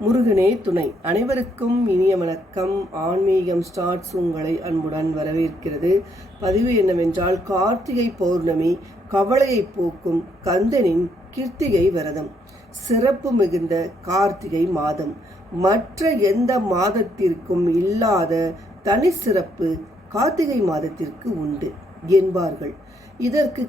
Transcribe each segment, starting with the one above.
முருகனே துணை. அனைவருக்கும் இனிய வணக்கம். ஆன்மீகம் ஸ்டார்ட்ஸ் உங்களை அன்புடன் வரவேற்கிறது. பதிவு என்னவென்றால் கார்த்திகை பௌர்ணமி கவலையை போக்கும் கந்தனின் கிருத்திகை விரதம். சிறப்பு மிகுந்த கார்த்திகை மாதம். மற்ற எந்த மாதத்திற்கும் இல்லாத தனி சிறப்பு கார்த்திகை மாதத்திற்கு உண்டு என்பார்கள். இதற்கு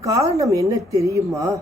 காரணம் என்ன தெரியுமா?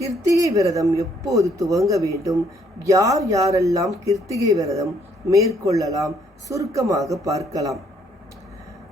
கிருத்திகை விரதம் எப்போது துவங்க வேண்டும்? யார் யாரெல்லாம் கிருத்திகை விரதம் மேற்கொள்ளலாம்? சுருக்கமாக பார்க்கலாம்.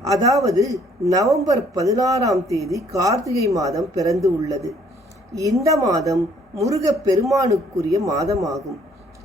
அதாவது நவம்பர் பதினாறாம் தேதி கார்த்திகை மாதம் பிறந்து உள்ளது. இந்த மாதம் முருகப் பெருமானுக்குரிய மாதமாகும்.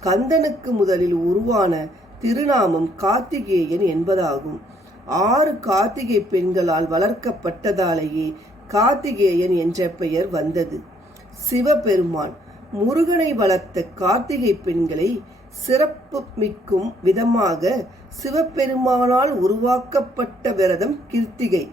கந்தனுக்கு முதலில் உருவான திருநாமம் கார்த்திகேயன் என்பதாகும். ஆறு கார்த்திகை பெண்களால் வளர்க்கப்பட்டதாலேயே கார்த்திகேயன் என்ற பெயர் வந்தது. சிவபெருமான் முருகனை வளர்த்த கார்த்திகை பெண்களை சிறப்பு மிக்கும் விதமாக சிவபெருமானால் உருவாக்கப்பட்ட விரதம் கிருத்திகை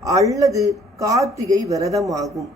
அல்லது கார்த்திகை விரதமாகும்.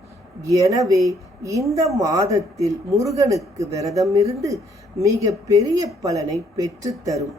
எனவே இந்த மாதத்தில் முருகனுக்கு விரதம் இருந்து மிக பெரிய பலனை பெற்றுத்தரும்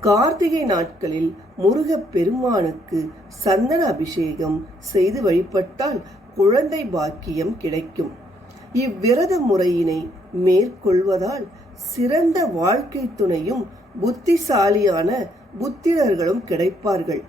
கார்த்திகை நாட்களில் முருகப் பெருமானுக்கு சந்தன அபிஷேகம் செய்து வழிபட்டால் குழந்தை பாக்கியம் கிடைக்கும். இவ்விரத முறையினை மேற்கொள்வதால் சிறந்த வாழ்க்கை துணையும் புத்திசாலியான புத்திரர்களும் கிடைப்பார்கள்.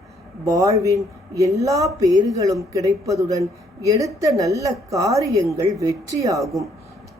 வாழ்வின் எல்லா பேறுகளும் கிடைப்பதுடன் எடுத்த நல்ல காரியங்கள் வெற்றியாகும்.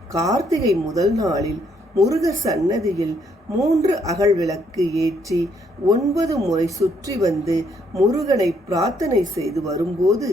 கார்த்திகை முதல் நாளில் முருக சன்னதியில் மூன்று அகல் விளக்கு ஏற்றி ஒன்பது முறை சுற்றி வந்து முருகனை பிரார்த்தனை செய்து வரும்போது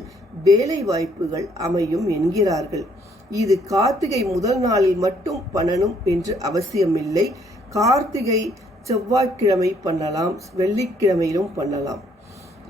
வேலை வாய்ப்புகள் அமையும் என்கிறார்கள். இது கார்த்திகை முதல் நாளில் மட்டும் பண்ணணும் என்று அவசியமில்லை. கார்த்திகை செவ்வாய்க்கிழமை பண்ணலாம் வெள்ளிக்கிழமையிலும் பண்ணலாம்.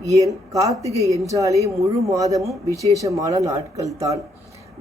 ஏன்? கார்த்திகை என்றாலே முழு மாதமும் விசேஷமான நாட்கள்தான்.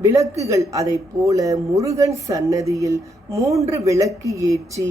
விளக்குகள் அதை போல முருகன் சன்னதியில் மூன்று விளக்கு ஏற்றி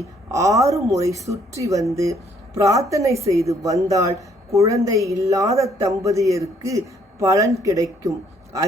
ஆறு முறை சுற்றி வந்து பிரார்த்தனை செய்து வந்தால் குழந்தை இல்லாத தம்பதியருக்கு பலன் கிடைக்கும்.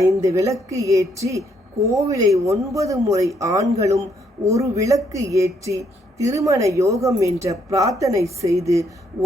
ஐந்து விளக்கு ஏற்றி கோவிலை ஒன்பது முறை ஆண்களும் ஒரு விளக்கு ஏற்றி திருமண யோகம் என்ற பிரார்த்தனை செய்து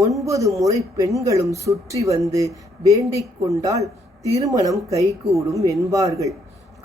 ஒன்பது முறை பெண்களும் சுற்றி வந்து வேண்டிக் கொண்டால் திருமணம் கைகூடும் என்பார்கள்.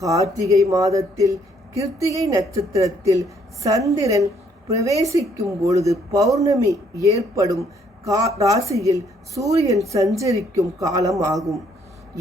கார்த்திகை மாதத்தில் கிருத்திகை நட்சத்திரத்தில் சந்திரன் பிரவேசிக்கும் பொழுது பௌர்ணமி ஏற்படும் கா ராசியில் சூரியன் சஞ்சரிக்கும் காலம் ஆகும்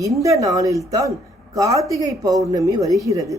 இந்த நாளில்தான் கார்த்திகை பௌர்ணமி வருகிறது.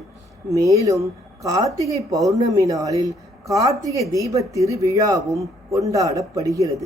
மேலும் கார்த்திகை பௌர்ணமி நாளில் கார்த்திகை தீப திருவிழாவும் கொண்டாடப்படுகிறது.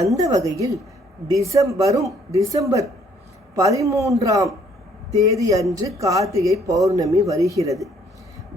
அந்த வகையில் டிசம்பரும் டிசம்பர் பதிமூன்றாம் தேதி அன்று கார்த்திகை பௌர்ணமி வருகிறது.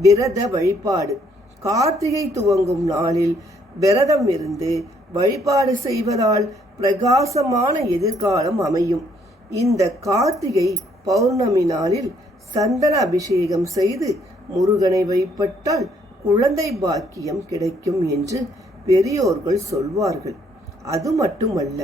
விரத வழிபாடு. கார்த்திகை துவங்கும் நாளில் விரதம் இருந்து வழிபாடு செய்வதால் பிரகாசமான எதிர்காலம் அமையும். இந்த கார்த்திகை பௌர்ணமி நாளில் சந்தன அபிஷேகம் செய்து முருகனை வழிபட்டால் குழந்தை பாக்கியம் கிடைக்கும் என்று பெரியோர்கள் சொல்வார்கள். அது மட்டுமல்ல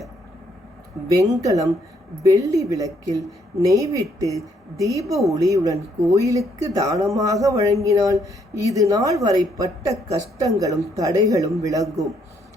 வெண்கலம் வெள்ளி விளக்கில் நெய்விட்டு தீப ஒளியுடன் கோயிலுக்கு தானமாக வழங்கினால் இது நாள் வரை பட்ட கஷ்டங்களும் தடைகளும் விளங்கும்.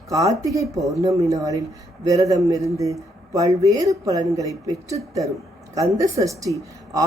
கார்த்திகை பௌர்ணமி நாளில் விரதம் இருந்து பல்வேறு பலன்களை பெற்றுத்தரும் கந்த சஷ்டி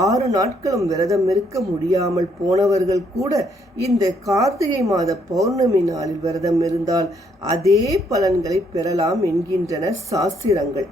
ஆறு நாட்களும் விரதம் இருக்க முடியாமல் போனவர்கள் கூட இந்த கார்த்திகை மாத பௌர்ணமி நாளில் விரதம் இருந்தால் அதே பலன்களை பெறலாம் என்கின்றன சாஸ்திரங்கள்.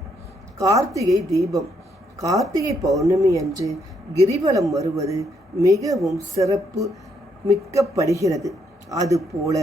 கார்த்திகை தீபம். கார்த்திகை பௌர்ணமி அன்று கிரிவலம் வருவது மிகவும் சிறப்பு மிக்கப்படுகிறது. அதுபோல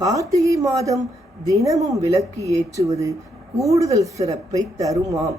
கார்த்திகை மாதம் தினமும் விளக்கு ஏற்றுவது கூடுதல் சிறப்பை தருமாம்.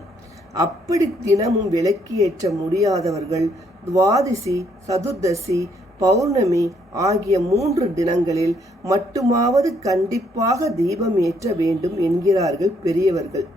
அப்படி தினமும் விளக்கு ஏற்ற முடியாதவர்கள் துவாதிசி சதுர்தசி பௌர்ணமி ஆகிய மூன்று தினங்களில் மட்டுமாவது கண்டிப்பாக தீபம் ஏற்ற வேண்டும் என்கிறார்கள் பெரியவர்கள்.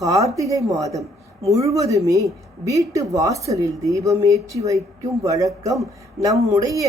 கார்த்திகை மாதம் முழுவதுமே வீட்டு வாசலில் தீபமேற்றி வைக்கும் வழக்கம் நம்முடைய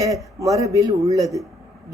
மரபில் உள்ளது.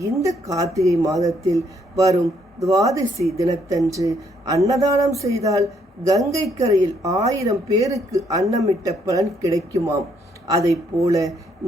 இந்த கார்த்திகை மாதத்தில் வரும் துவாதசி தினத்தன்று அன்னதானம் செய்தால் கங்கை கரையில் ஆயிரம் பேருக்கு அன்னமிட்ட பலன் கிடைக்குமாம். அதை போல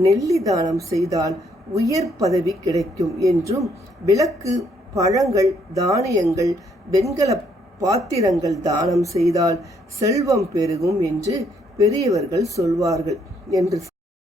நெல்லி தானம் செய்தால் உயர் பதவி கிடைக்கும் என்றும் விளக்கு பழங்கள் தானியங்கள் வெண்கல பாத்திரங்கள் தானம் செய்தால் செல்வம் பெருகும் என்று பெரியவர்கள் சொல்வார்கள் என்று